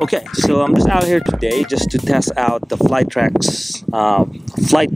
Okay, so I'm just out here today just to test out the Flytrex uh, flight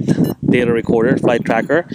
data recorder, flight tracker,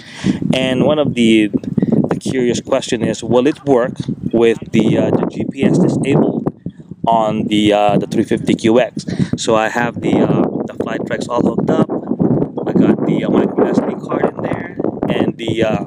and one of the, the curious question is, will it work with the, uh, the GPS disabled on the uh, the 350QX? So I have the uh, the Flytrex all hooked up. I got the uh, micro SD card in there, and the uh,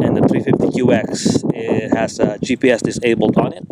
and the 350QX it has a GPS disabled on it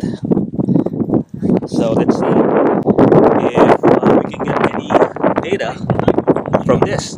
so let's see if uh, we can get any data from this.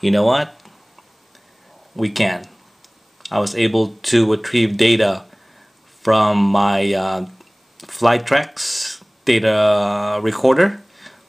You know what? We can. I was able to retrieve data from my uh, Flytrex data recorder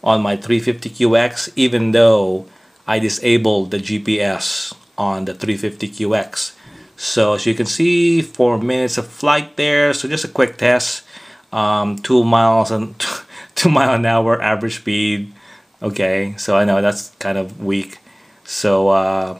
on my 350QX even though I disabled the GPS on the 350QX so as you can see four minutes of flight there. So just a quick test. Um, two miles and two mile an hour average speed. Okay so I know that's kind of weak. So uh,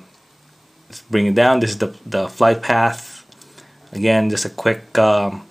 let's bring it down. This is the, the flight path. Again just a quick um,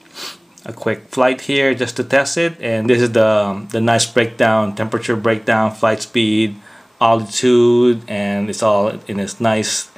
a quick flight here just to test it. And this is the the nice breakdown temperature breakdown flight speed altitude and it's all in this nice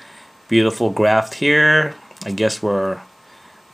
beautiful graph here I guess we're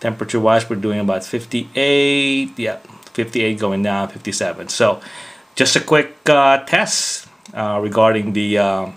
temperature wise we're doing about 58 yeah 58 going down 57 so just a quick uh, test uh, regarding the uh,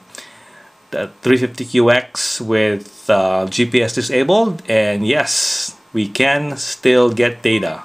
the 350QX with GPS disabled. And yes we can still get data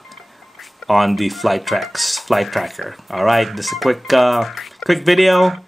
on the Flytrex flight tracker. Alright this is a quick uh, quick video.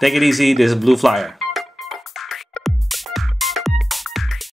Take it easy. This is Blue Flyer